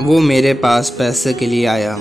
वो मेरे पास पैसे के लिए आया।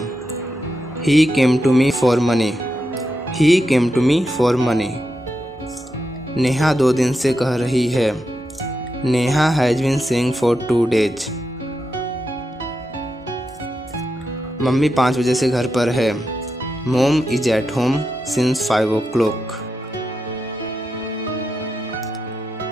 He came to me for money he came to me for money Neha दो दिन से कह रही है, Neha has been sing for two days mummy पाँच बजे से घर पर है। Mom is at home since five o'clock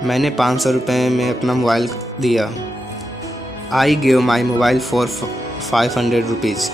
मैंने पाँच सौ रुपये में अपना मोबाइल दिया। I gave my mobile for five hundred rupees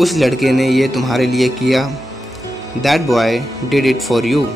उस लड़के ने ये तुम्हारे लिए किया। That boy did it for you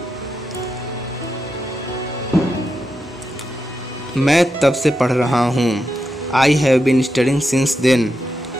मैं तब से पढ़ रहा हूँ। I have been studying since then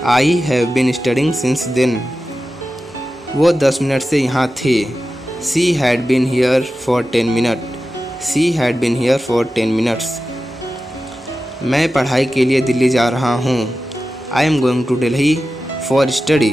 I have been studying since then वो दस मिनट से यहाँ थे। She had been here for ten minute she had been here for ten minutes मैं पढ़ाई के लिए दिल्ली जा रहा हूँ। I am going to Delhi for study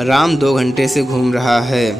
Ram दो घंटे से घूम रहा है।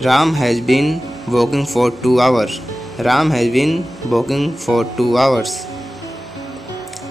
Ram has been walking for two hour Ram has been walking for two hours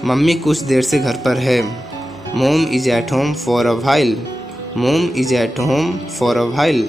mummy कुछ देर से घर पर है। Mom is at home for a while mom is at home for a while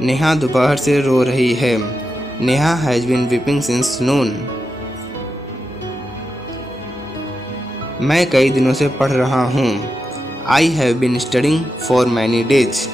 Neha दोपहर से रो रही है। Neha has been weeping since noon मैं कई दिनों से पढ़ रहा हूँ। I have been studying for many days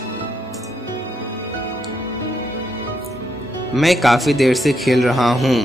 मैं काफ़ी देर से खेल रहा हूँ।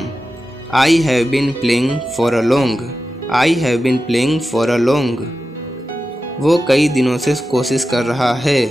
I have been playing for a long I have been playing for a long वो कई दिनों से कोशिश कर रहा है।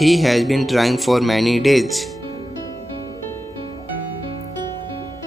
He has been trying for many days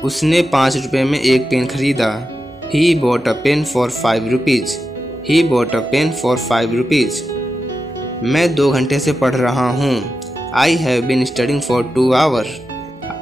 उसने पाँच रुपये में एक पेन खरीदा। He bought a pen for five rupees he bought a pen for five rupees मैं दो घंटे से पढ़ रहा हूँ। I have been studying for two hour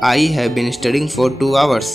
I have been studying for two hours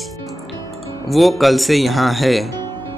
वो कल से यहाँ है।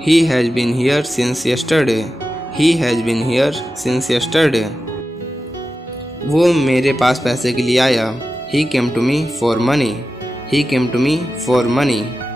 He has been here since yesterday he has been here since yesterday वो मेरे पास पैसे के लिए आया। He came to me for money He came to me for money.